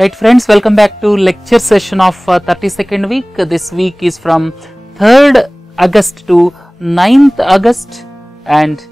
Right friends, welcome back to lecture session of uh, 32nd week. This week is from 3rd August to 9th August and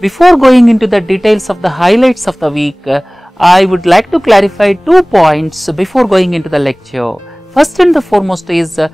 before going into the details of the highlights of the week, uh, I would like to clarify two points before going into the lecture. First and the foremost is uh,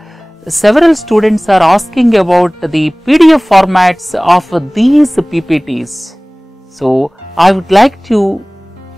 several students are asking about the PDF formats of these PPTs. So, I would like to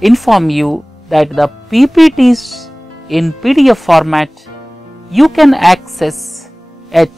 inform you that the PPTs in PDF format you can access at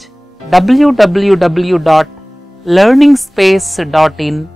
www.learningspace.in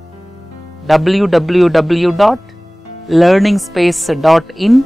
www.learningspace.in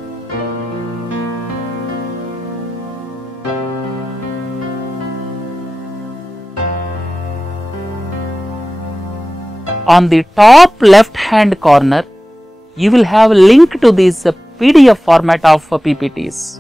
on the top left hand corner you will have a link to this uh, PDF format of uh, PPTs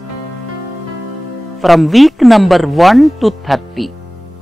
from week number 1 to 30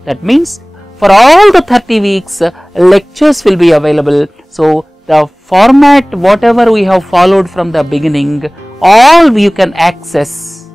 that means for all the 30 weeks uh, lectures will be available. So the format whatever we have followed from the beginning all you can access.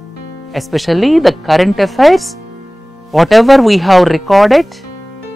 Especially the current affairs whatever we have recorded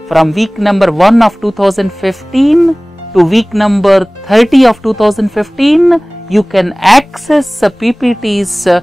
from week number 1 of 2015 to week number 30 of 2015 you can access the PPTs uh,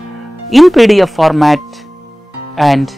in PDF format and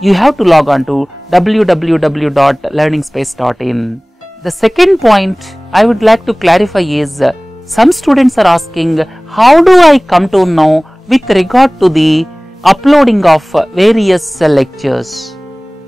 you have to log on to www.learningspace.in. The second point I would like to clarify is uh, some students are asking how do I come to know with regard to the uploading of various uh, lectures.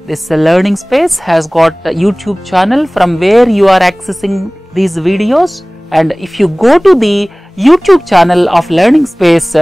This learning space has got a YouTube channel from where you are accessing these videos. And if you go to the YouTube channel of Learning Space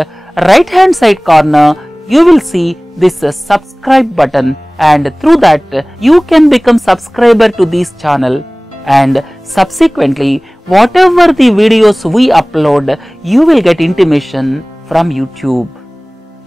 right hand side corner you will see this uh, subscribe button. And through that you can become subscriber to this channel. And subsequently whatever the videos we upload you will get intimation from YouTube.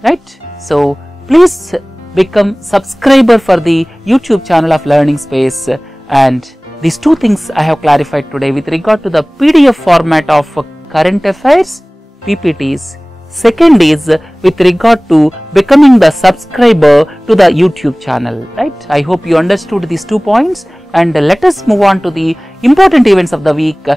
Right? So please become subscriber for the YouTube channel of Learning Space. And these two things I have clarified today with regard to the PDF format of current affairs PPTs. Second is with regard to becoming the subscriber to the YouTube channel, right. I hope you understood these two points and let us move on to the important events of the week.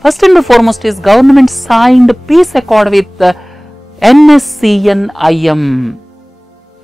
First and foremost is government signed peace accord with NSCN-IM.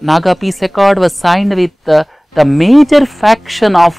Naga peace accord was signed with the major faction of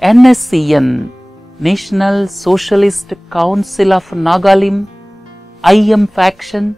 NSCN, National Socialist Council of Nagalim, IM faction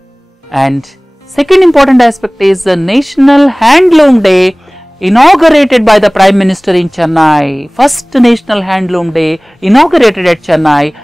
and second important aspect is the National Handloom Day inaugurated by the Prime Minister in Chennai. First National Handloom Day inaugurated at Chennai.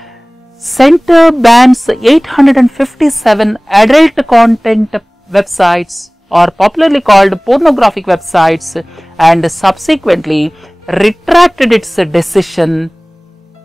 Center bans 857 adult content websites or popularly called pornographic websites and subsequently retracted its decision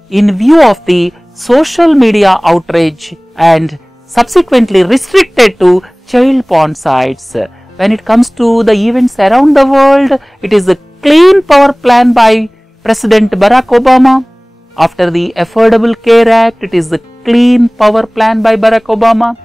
in view of the social media outrage and subsequently restricted to child porn sites. When it comes to the events around the world, it is the clean power plan by President Barack Obama. After the Affordable Care Act, it is the clean power plan by Barack Obama.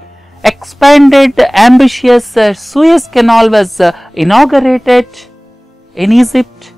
Expanded ambitious uh, Suez Canal was uh, inaugurated in Egypt.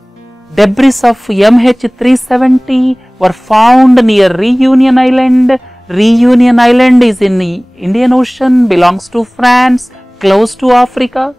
Debris of MH370 were found near Reunion Island. Reunion Island is in the Indian Ocean, belongs to France, close to Africa.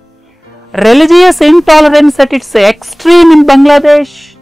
Religious intolerance at its extreme in Bangladesh.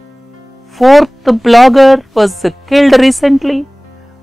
Fourth blogger was killed recently.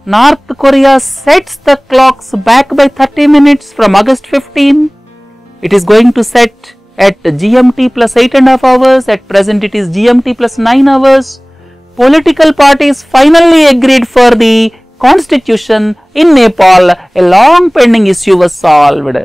North Korea sets the clocks back by 30 minutes from August 15. It is going to set at GMT plus 8 and a half hours. At present it is GMT plus 9 hours. Political parties finally agreed for the constitution in Nepal. A long pending issue was solved.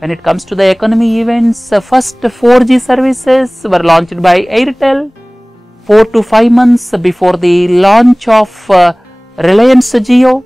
When it comes to the economy events, first 4G services were launched by Airtel. 4 to 5 months before the launch of uh, Reliance Jio.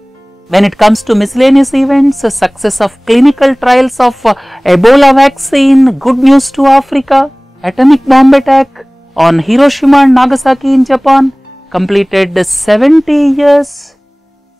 When it comes to miscellaneous events, success of clinical trials of uh, Ebola vaccine, good news to Africa, atomic bomb attack on Hiroshima and Nagasaki in Japan, completed 70 years.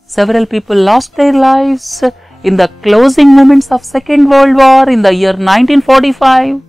Several people lost their lives in the closing moments of Second World War in the year 1945.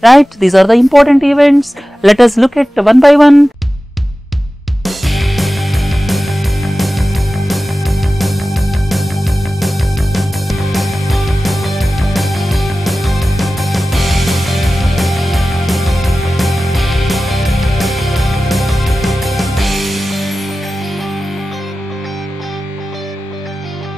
Right, these are the important events. Let us look at one by one.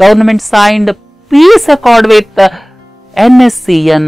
Government signed a peace accord with NSCN.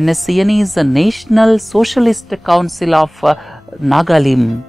NSCN is the National Socialist Council of uh, Nagalim.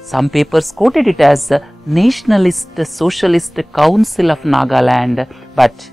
Some papers quoted it as Nationalist Socialist Council of Nagaland, but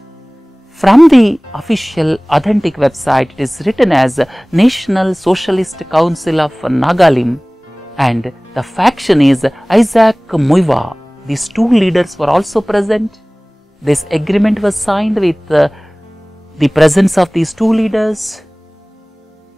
from the official authentic website it is written as National Socialist Council of Nagalim and the faction is Isaac Muivah. These two leaders were also present this agreement was signed with uh, the presence of these two leaders,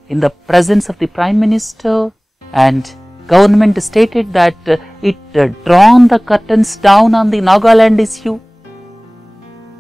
in the presence of the Prime Minister and government stated that uh, it uh, drawn the curtains down on the Nagaland issue.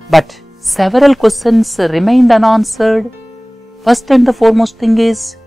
But several questions remained unanswered. First and the foremost thing is,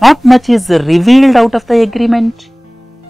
not much is revealed out of the agreement.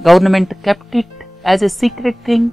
Government kept it as a secret thing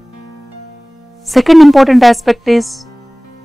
Second important aspect is,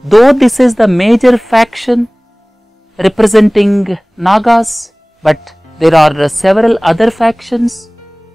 though this is the major faction representing Nagas, but there are several other factions.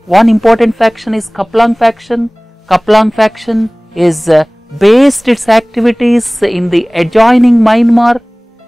One important faction is Khaplang faction. Khaplang faction is uh, based its activities in the adjoining Myanmar.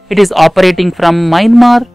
It is operating from Myanmar.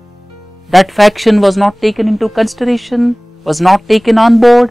That faction was not taken into consideration, was not taken on board.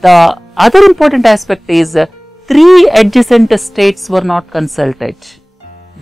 The other important aspect is uh, three adjacent states were not consulted.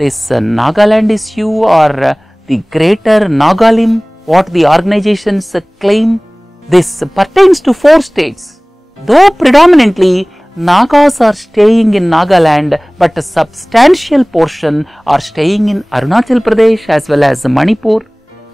This uh, Nagaland issue or uh, the greater Nagalim, what the organizations uh, claim, this pertains to four states. Though predominantly Nagas are staying in Nagaland, but a substantial portion are staying in Arunachal Pradesh as well as Manipur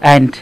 and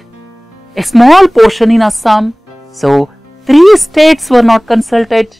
a small portion in Assam. So, three states were not consulted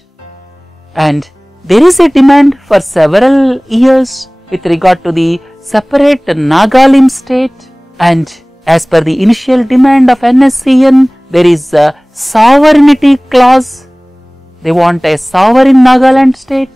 and there is a demand for several years with regard to the separate Nagalim state and as per the initial demand of NSCN, there is a sovereignty clause. They want a sovereign Nagaland state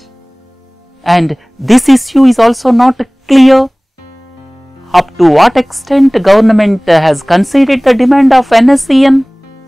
and this issue is also not clear up to what extent government has conceded the demand of NSCN.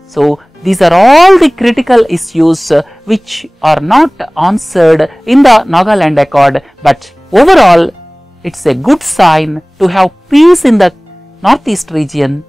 So, these are all the critical issues uh, which are not answered in the Nagaland Accord, but overall it's a good sign to have peace in the northeast region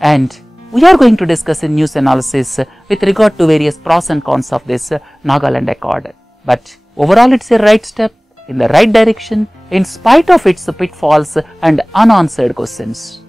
and we are going to discuss in news analysis with regard to various pros and cons of this Nagaland Accord. But overall it's a right step in the right direction in spite of its pitfalls and unanswered questions.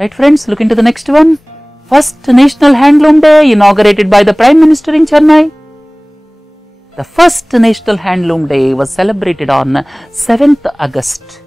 Right friends, look into the next one. First National Handloom Day inaugurated by the Prime Minister in Chennai. The first National Handloom Day was celebrated on 7th August.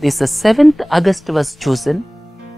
This 7th August was chosen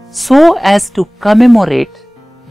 so as to commemorate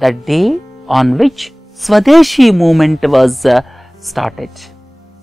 the day on which Swadeshi movement was started.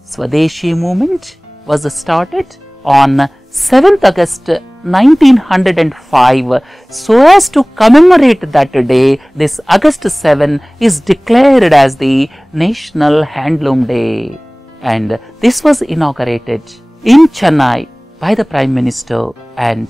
Swadeshi movement was started on 7th August 1905 so as to commemorate that day this August 7 is declared as the National Handloom Day. And this was inaugurated in Chennai by the Prime Minister. And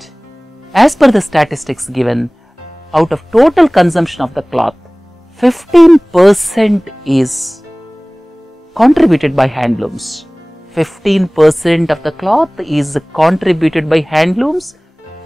as per the statistics given out of total consumption of the cloth 15% is contributed by handlooms. 15% of the cloth is contributed by handlooms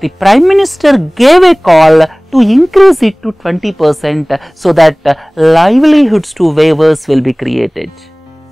the Prime Minister gave a call to increase it to 20% so that uh, livelihoods to weavers will be created.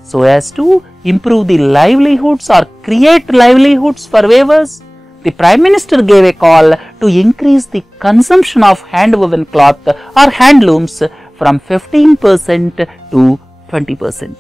So as to improve the livelihoods or create livelihoods for weavers, the Prime Minister gave a call to increase the consumption of hand woven cloth or hand looms from 15% to 20%.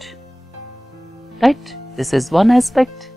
Right? This is one aspect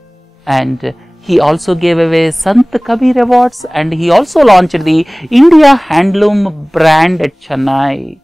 and he also gave away Sant Kabir Awards and he also launched the India Handloom brand at Chennai.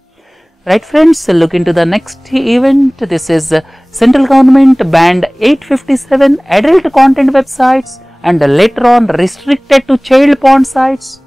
Right friends, look into the next event. This is central government banned 857 adult content websites and later on restricted to child porn sites.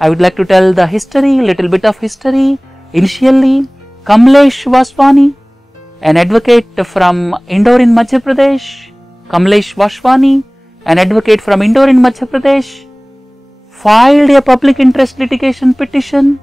I would like to tell the history, little bit of history. Initially, Kamlesh Vaswani, an advocate from Indore in Madhya Pradesh, Kamlesh Vaswani, an advocate from Indore in Madhya Pradesh, filed a public interest litigation petition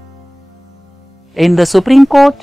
in the Supreme Court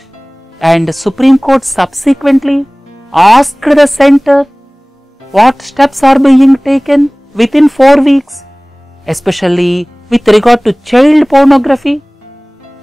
and the Supreme Court subsequently asked the center what steps are being taken within 4 weeks, especially with regard to child pornography.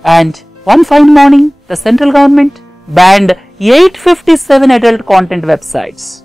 And one fine morning, the central government banned 857 adult content websites.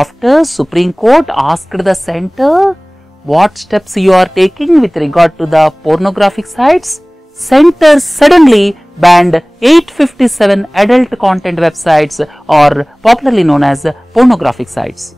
After Supreme Court asked the center what steps you are taking with regard to the pornographic sites, center suddenly banned 857 adult content websites or popularly known as pornographic sites.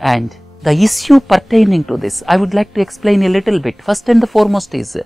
And the issue pertaining to this, I would like to explain a little bit. First and the foremost is,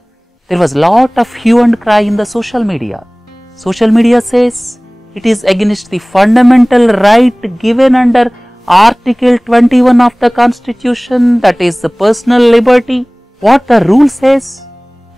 there was lot of hue and cry in the social media. Social media says it is against the fundamental right given under Article 21 of the Constitution that is the personal liberty. What the rule says?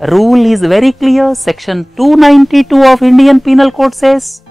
Rule is very clear. Section 292 of Indian Penal Code says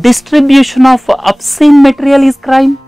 distribution of obscene material is crime.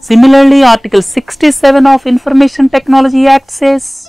Similarly, Article 67 of Information Technology Act says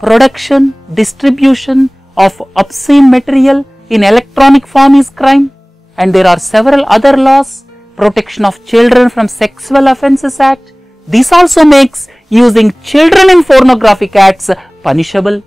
production, distribution of obscene material in electronic form is crime and there are several other laws, Protection of Children from Sexual Offences Act. This also makes using children in pornographic acts punishable.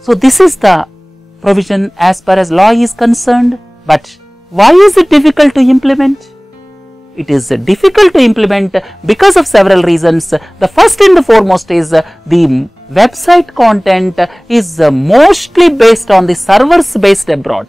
So, this is the provision as far as law is concerned, but why is it difficult to implement? It is difficult to implement because of several reasons. The first and the foremost is the website content is mostly based on the servers based abroad.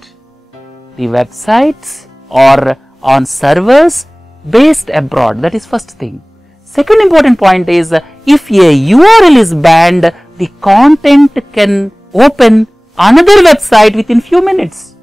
The websites are on servers based abroad. That is first thing. Second important point is if a URL is banned, the content can open another website within few minutes.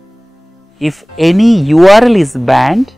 If any URL is banned,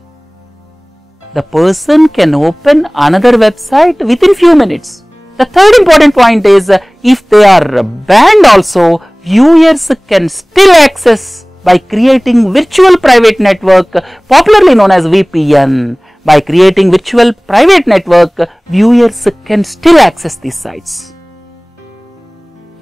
the person can open another website within few minutes. The third important point is if they are banned also, viewers can still access by creating virtual private network popularly known as VPN. By creating virtual private network, viewers can still access these sites.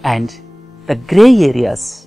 And the gray areas.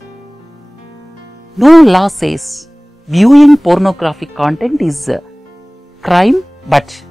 No law says viewing pornographic content is crime, but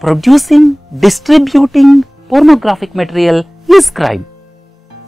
producing, distributing pornographic material is crime.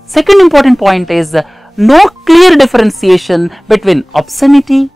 Second important point is uh, no clear differentiation between obscenity,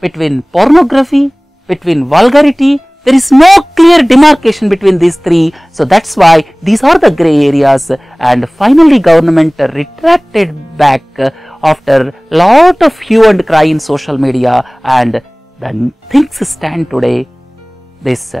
between pornography, between vulgarity. There is no clear demarcation between these three. So, that is why these are the grey areas and finally government retracted back after lot of hue and cry in social media and the things stand today this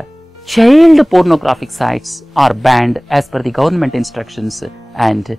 child pornographic sites are banned as per the government instructions and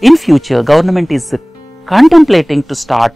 in future government is contemplating to start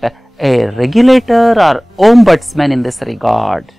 a regulator or ombudsman in this regard.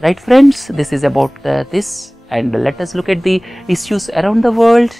Right friends, this is about uh, this and let us look at the issues around the world.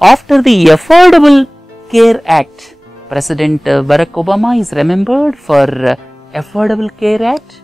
After the Affordable Care Act, President uh, Barack Obama is remembered for uh, Affordable Care Act.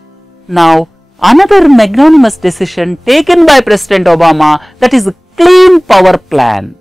Now, another magnanimous decision taken by President Obama that is Clean Power Plan.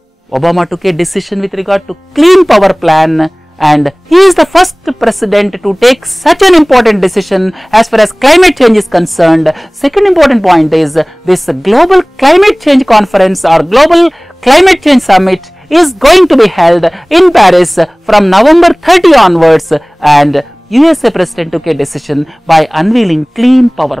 Obama took a decision with regard to Clean Power Plan and he is the first president to take such an important decision as far as climate change is concerned. Second important point is this global climate change conference or global climate change summit is going to be held in Paris from November 30 onwards and USA President took a decision by unveiling clean power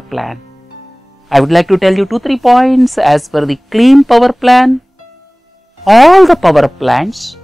plan. I would like to tell you two three points as per the clean power plan. All the power plants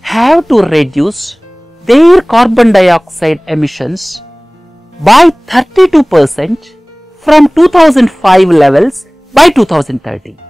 have to reduce their carbon dioxide emissions by 32 percent from 2005 levels by 2030.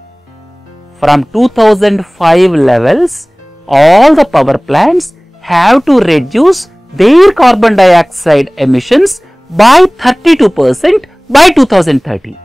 From 2005 levels, all the power plants have to reduce their carbon dioxide emissions by 32 percent by 2030.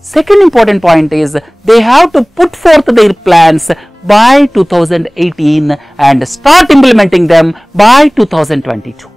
Second important point is they have to put forth their plans by 2018 and start implementing them by 2022.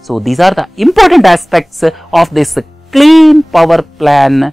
So, these are the important aspects of this clean power plan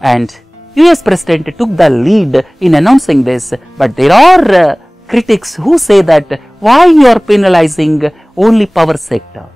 and US President took the lead in announcing this, but there are uh, critics who say that why you are penalizing only power sector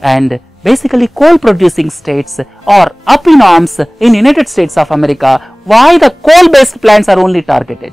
and basically coal producing states are up in arms in United States of America why the coal based plants are only targeted.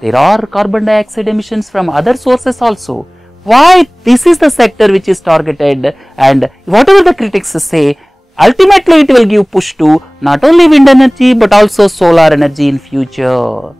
There are carbon dioxide emissions from other sources also. Why this is the sector which is targeted and whatever the critics say ultimately it will give push to not only wind energy but also solar energy in future.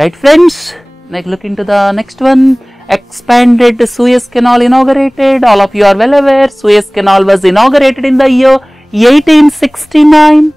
Right friends, like look into the next one expanded Suez Canal inaugurated. All of you are well aware Suez Canal was inaugurated in the year 1869.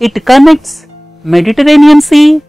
It connects Mediterranean Sea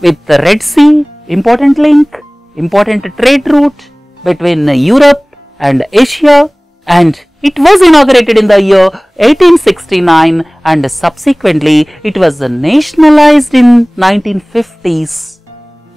with the Red Sea, important link, important trade route between Europe and Asia and it was inaugurated in the year 1869 and subsequently it was nationalized in 1950s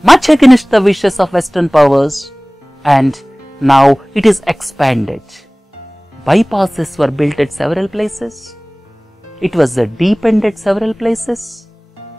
much against the wishes of western powers and now it is expanded. Bypasses were built at several places. It was deepened at several places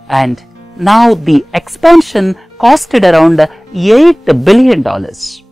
and now the expansion costed around 8 billion dollars.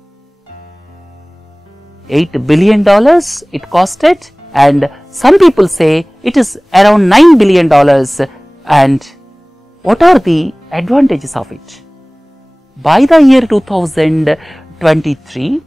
8 billion dollars it costed and some people say it is around 9 billion dollars and what are the advantages of it? By the year 2023,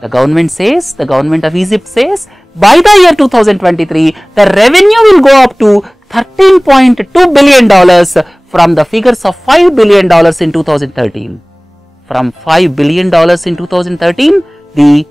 the government says, the government of Egypt says, by the year 2023, the revenue will go up to $13.2 billion from the figures of $5 billion in 2013. From $5 billion in 2013, the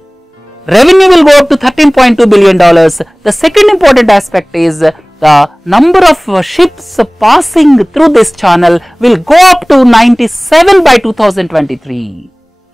revenue will go up to $13.2 billion. The second important aspect is the number of ships passing through this channel will go up to 97 by 2023.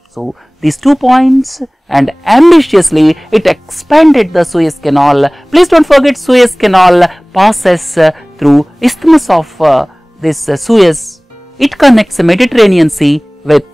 So, these two points and ambitiously it expanded the Suez Canal. Please don't forget Suez Canal passes uh, through isthmus of uh, this uh, Suez. It connects Mediterranean Sea with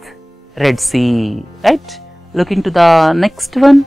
Red Sea, right. Looking to the next one.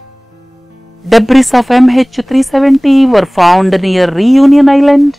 Debris of MH370 were found near Reunion Island.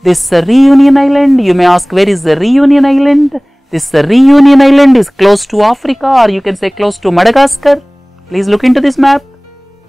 This Reunion Island, you may ask where is the Reunion Island? This Reunion Island is close to Africa or you can say close to Madagascar. Please look into this map.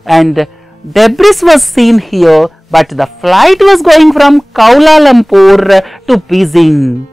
And debris was seen here but the flight was going from Kuala Lumpur to Beijing.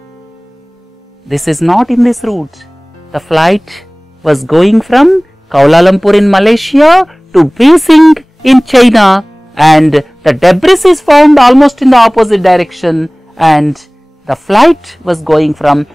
This is not in this route. The flight was going from Kuala Lumpur in Malaysia to Beijing in China and the debris is found almost in the opposite direction and the flight was going from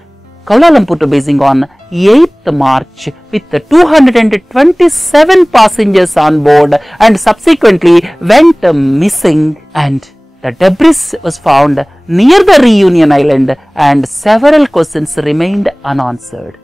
Kuala Lumpur to Beijing on 8th March with 227 passengers on board and subsequently went missing and the debris was found near the reunion island and several questions remained unanswered.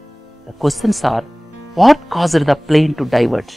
The questions are what caused the plane to divert?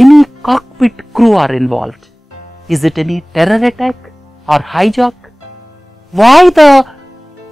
Any cockpit crew are involved? Is it any terror attack or hijack? Why the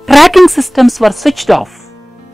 tracking systems were switched off.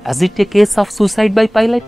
Was it a case of suicide by pilot?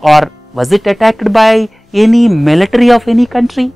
Or was it attacked by any military of any country?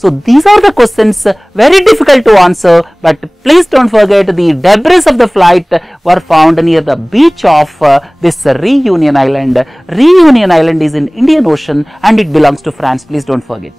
So, these are the questions very difficult to answer, but please don't forget the debris of the flight were found near the beach of uh, this Reunion Island. Reunion Island is in Indian Ocean and it belongs to France, please don't forget.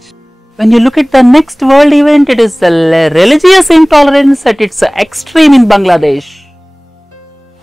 When you look at the next world event, it is religious intolerance at its extreme in Bangladesh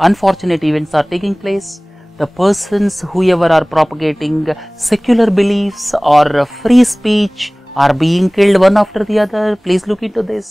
unfortunate events are taking place. The persons whoever are propagating secular beliefs or free speech are being killed one after the other. Please look into this.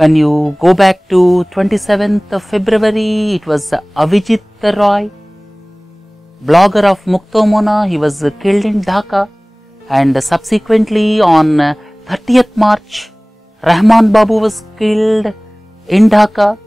When you go back to 27th of February, it was Avijit Roy blogger of Muktomona, he was killed in Dhaka and subsequently on 30th March, Rahman Babu was killed in Dhaka.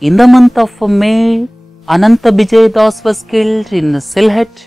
In the month of May, Ananta Bijay Das was killed in Sylhet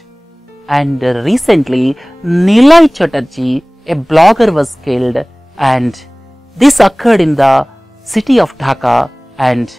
and recently Nilay Chatterjee, a blogger was killed and this occurred in the city of Dhaka and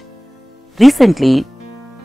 recently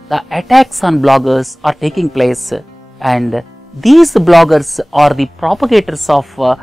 the attacks on bloggers are taking place and these bloggers are the propagators of uh,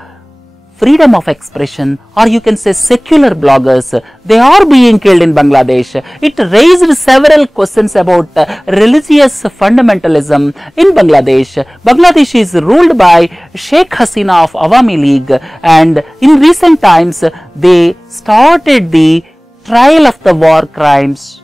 freedom of expression or you can say secular bloggers they are being killed in bangladesh. It raised several questions about uh, religious fundamentalism in bangladesh. Bangladesh is ruled by sheikh hasina of awami league and in recent times they started the trial of the war crimes.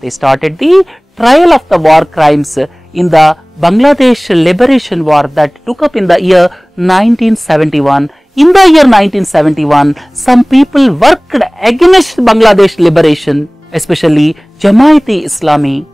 They started the trial of the war crimes in the Bangladesh liberation war that took up in the year 1971. In the year 1971, some people worked against Bangladesh liberation, especially Jamaati Islami.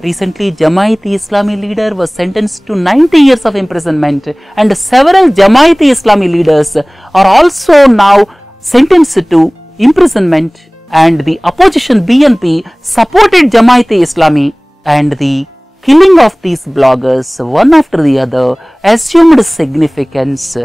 Recently, Jamaati Islami leader was sentenced to 90 years of imprisonment and several Jamaati Islami leaders are also now sentenced to imprisonment and the opposition BNP supported Jamaati Islami and the killing of these bloggers one after the other assumed significance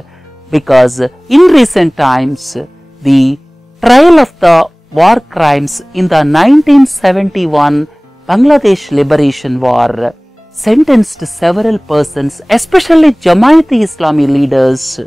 because in recent times the trial of the war crimes in the 1971 Bangladesh Liberation War sentenced several persons, especially Jamaati Islami leaders,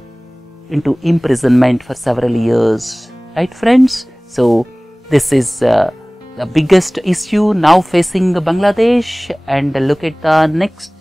into imprisonment for several years. Right, friends? So, this is uh, the biggest issue now facing Bangladesh and look at the next.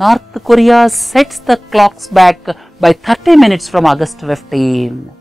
North Korea sets the clocks back by 30 minutes from August 15.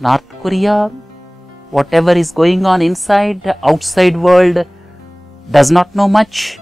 North Korea, whatever is going on inside, outside world, does not know much.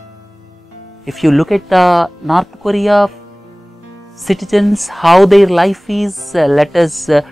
If you look at the North Korea citizens, how their life is, uh, let us uh,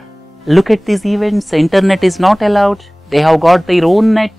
look at these events. Internet is not allowed. They have got their own net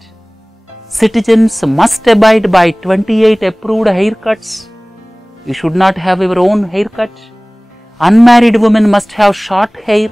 Citizens must abide by 28 approved haircuts. You should not have your own haircut. Unmarried women must have short hair.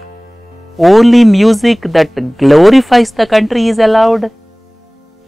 Only music that glorifies the country is allowed.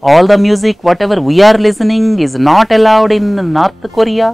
All the music, whatever we are listening, is not allowed in North Korea.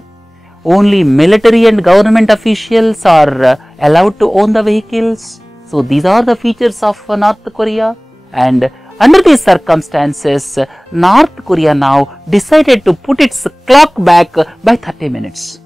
Only military and government officials are allowed to own the vehicles. So, these are the features of North Korea. And under these circumstances, North Korea now decided to put its clock back by 30 minutes.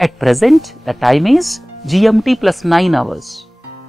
At present, the time is GMT plus 9 hours.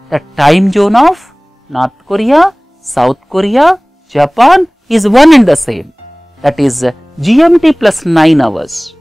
The time zone of North Korea, South Korea, Japan is one and the same. That is GMT plus 9 hours.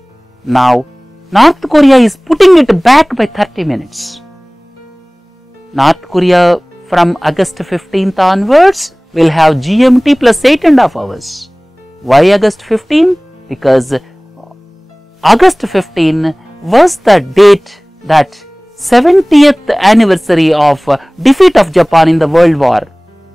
Now, North Korea is putting it back by 30 minutes. North Korea from August 15th onwards will have GMT plus 8 and a half hours. Why August 15? Because August 15 was the date that 70th anniversary of uh, defeat of Japan in the World War.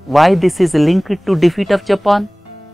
Why this is linked to defeat of Japan?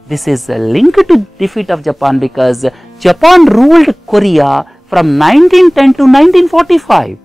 This is linked to defeat of Japan because Japan ruled Korea from 1910 to 1945.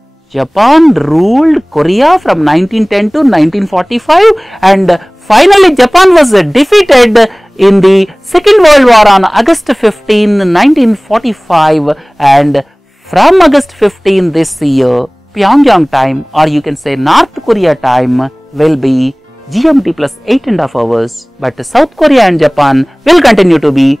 Japan ruled Korea from 1910 to 1945 and Finally, Japan was defeated in the Second World War on August 15, 1945 and from August 15 this year, Pyongyang time or you can say North Korea time will be GMT plus 8 and a half hours, but South Korea and Japan will continue to be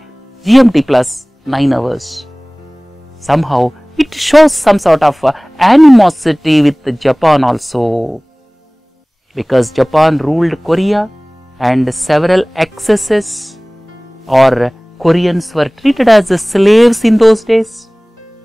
GMT plus 9 hours. Somehow, it shows some sort of animosity with Japan also. Because Japan ruled Korea and several excesses or Koreans were treated as slaves in those days.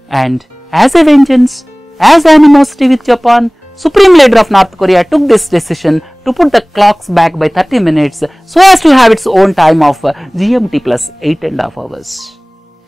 And as a vengeance, as animosity with Japan, Supreme Leader of North Korea took this decision to put the clocks back by 30 minutes so as to have its own time of GMT plus 8 and a half hours.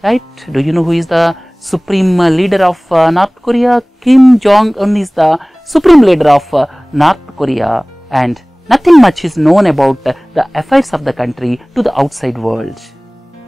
Right? Do you know who is the Supreme Leader of uh, North Korea? Kim Jong Un is the Supreme Leader of uh, North Korea and nothing much is known about the affairs of the country to the outside world.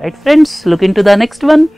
Right friends, look into the next one.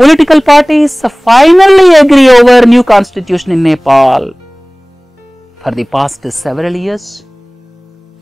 political parties finally agree over new constitution in Nepal. For the past several years,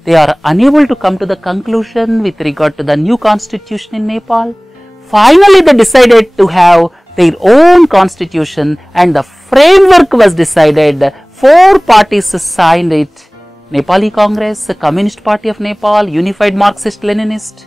they are unable to come to the conclusion with regard to the new constitution in Nepal. Finally, they decided to have their own constitution and the framework was decided. Four parties signed it. Nepali Congress, Communist Party of Nepal, Unified Marxist Leninist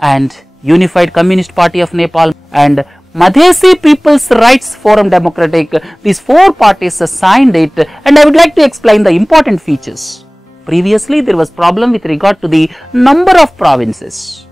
and Unified Communist Party of Nepal and Madhesi People's Rights Forum Democratic. These four parties signed it and I would like to explain the important features. Previously, there was problem with regard to the number of provinces.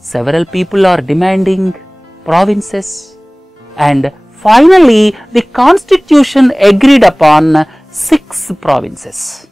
Several people are demanding provinces and finally the constitution agreed upon six provinces.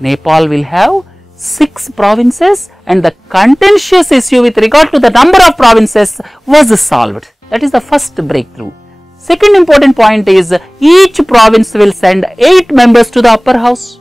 Nepal will have six provinces and the contentious issue with regard to the number of provinces was solved. That is the first breakthrough. Second important point is each province will send eight members to the upper house.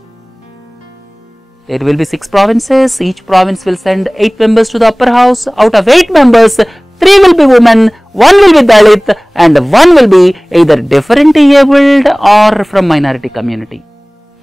There will be six provinces, each province will send eight members to the upper house. Out of eight members, three will be women, one will be Dalit and one will be either differently abled or from minority community.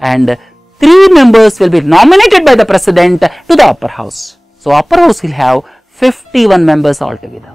And three members will be nominated by the president to the upper house. So, upper house will have 51 members altogether.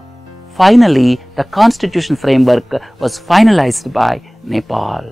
Finally, the constitution framework was finalized by Nepal,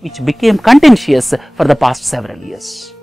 which became contentious for the past several years.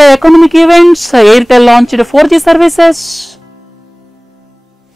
The economic events. Airtel launched 4G services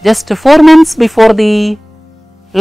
just four months before the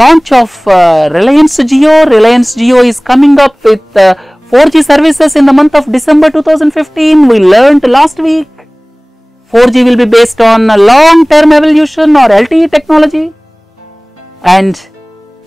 launch of uh, Reliance Jio. Reliance Jio is coming up with uh, 4G services in the month of December 2015. We learned last week 4G will be based on long term evolution or LTE technology. And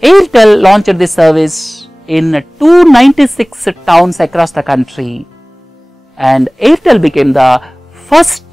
Airtel launched this service in 296 towns across the country and Airtel became the first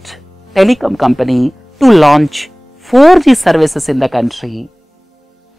telecom company to launch 4G services in the country.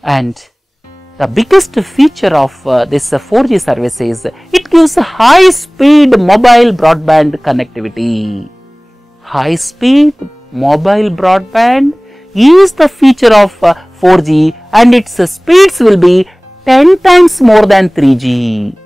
And the biggest feature of uh, this uh, 4G service is it gives high speed mobile broadband connectivity. High speed mobile broadband is the feature of uh, 4G and its speeds will be 10 times more than 3G.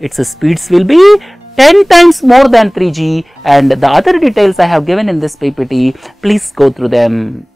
Its speeds will be 10 times more than 3G and the other details I have given in this PPT, please go through them.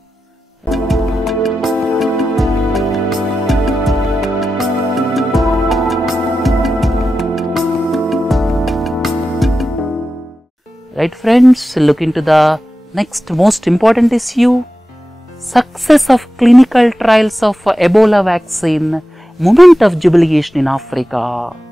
Right friends, look into the next most important issue, success of clinical trials of Ebola vaccine, moment of jubilation in Africa.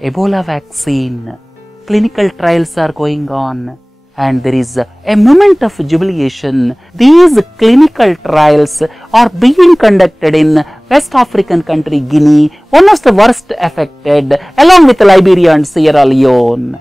Ebola vaccine, clinical trials are going on and there is a moment of jubilation. These clinical trials are being conducted in West African country Guinea, one of the worst affected along with Liberia and Sierra Leone.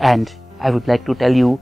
And I would like to tell you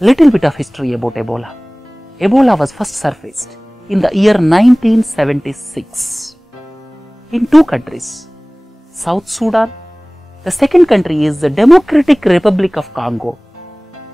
a little bit of history about Ebola. Ebola was first surfaced in the year 1976 in two countries, South Sudan. The second country is the Democratic Republic of Congo.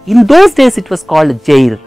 In those days it was called Zaire.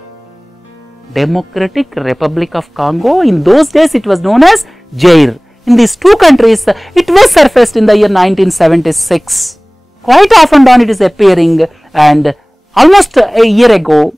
Democratic Republic of Congo. In those days it was known as Zaire. In these two countries it was surfaced in the year 1976. Quite often on it is appearing and almost a year ago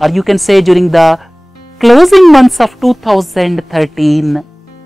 or you can say during the closing months of 2013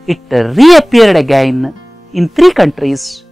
it reappeared again in three countries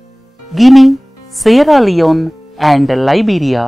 Guinea, Sierra Leone and Liberia.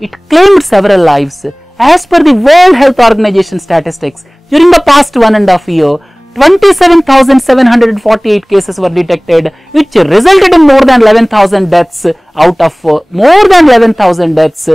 It claimed several lives as per the World Health Organization statistics during the past one and a half year 27,748 cases were detected which resulted in more than 11,000 deaths out of uh, more than 11,000 deaths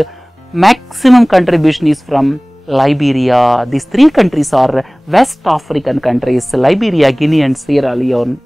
maximum contribution is from Liberia. These three countries are West African countries Liberia, Guinea and Sierra Leone.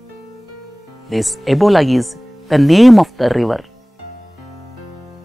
This Ebola is the name of the river.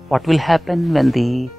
what will happen when the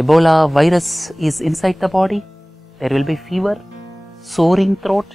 Ebola virus is inside the body? There will be fever, soaring throat,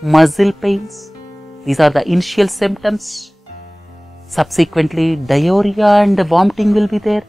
muscle pains. These are the initial symptoms. Subsequently, diarrhea and vomiting will be there.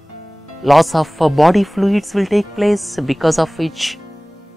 Loss of body fluids will take place because of which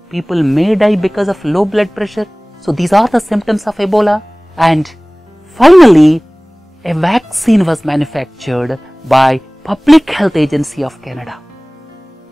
people may die because of low blood pressure. So, these are the symptoms of Ebola. And finally, a vaccine was manufactured by Public Health Agency of Canada.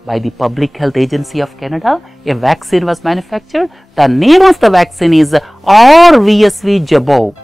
By the Public Health Agency of Canada, a vaccine was manufactured. The name of the vaccine is rVSV-ZEBOV.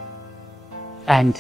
And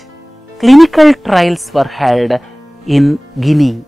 clinical trials were held in Guinea.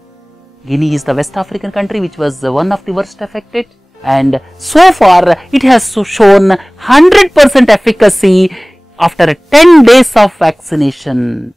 Guinea is the West African country which was one of the worst affected and so far it has shown 100% efficacy after 10 days of vaccination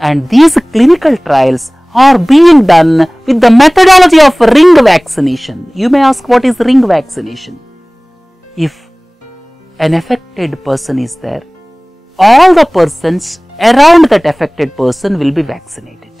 and these clinical trials are being done with the methodology of ring vaccination. You may ask what is ring vaccination? If an affected person is there, all the persons around that affected person will be vaccinated.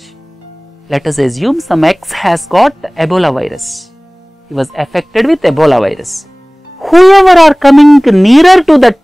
Let us assume some X has got Ebola virus. He was affected with Ebola virus. Whoever are coming nearer to that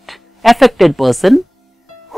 affected person,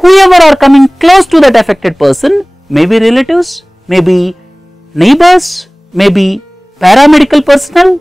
whoever are coming close to that affected person, maybe relatives, maybe neighbors, maybe paramedical personnel,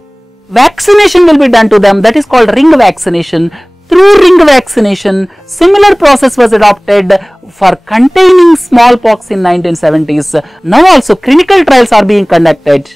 vaccination will be done to them that is called ring vaccination. Through ring vaccination, similar process was adopted for containing smallpox in 1970s. Now also clinical trials are being conducted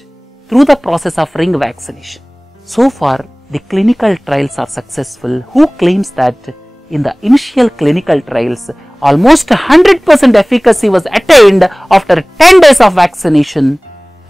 through the process of ring vaccination. So far, the clinical trials are successful. Who claims that in the initial clinical trials, almost 100% efficacy was attained after 10 days of vaccination.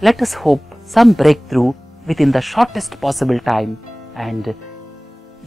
Let us hope some breakthrough within the shortest possible time and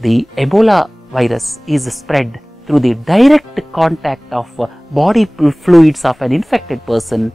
the Ebola virus is spread through the direct contact of body fluids of an infected person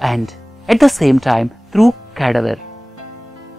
and at the same time through cadaver.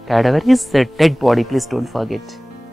Cadaver is the dead body, please don't forget.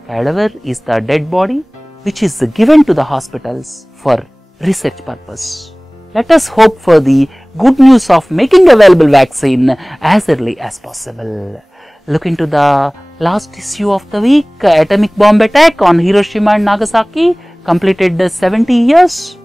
Cadaver is the dead body which is given to the hospitals for research purpose. Let us hope for the good news of making available vaccine as early as possible. Look into the last issue of the week, atomic bomb attack on Hiroshima and Nagasaki completed 70 years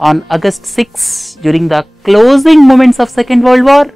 on August 6 during the closing moments of Second World War.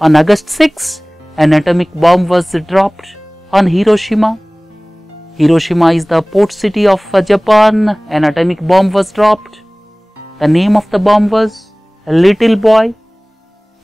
On August 6, an atomic bomb was dropped on Hiroshima. Hiroshima is the port city of uh, Japan. An atomic bomb was dropped. The name of the bomb was little boy.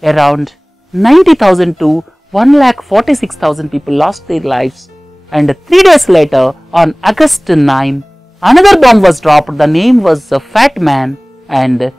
Around 90,000 to 1,46,000 people lost their lives. And three days later, on August 9, another bomb was dropped. The name was Fat Man. And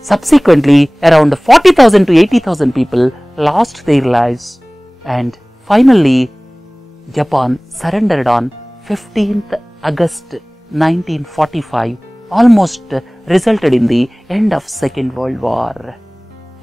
subsequently, around 40,000 to 80,000 people lost their lives. And finally, Japan surrendered on 15th August 1945 almost resulted in the end of Second World War.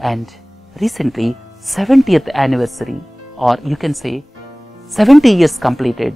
And recently 70th anniversary or you can say 70 years completed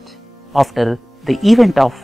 after the event of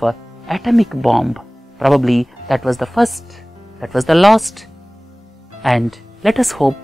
atomic bomb. Probably that was the first, that was the last and let us hope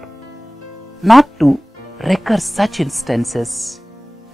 not to recur such instances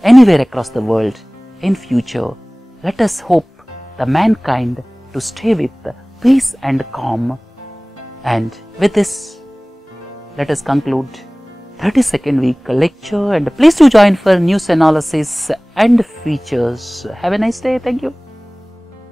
anywhere across the world in future. Let us hope the mankind to stay with peace and calm. And with this, let us conclude 32nd week lecture and please do join for news analysis and features. Have a nice day. Thank you.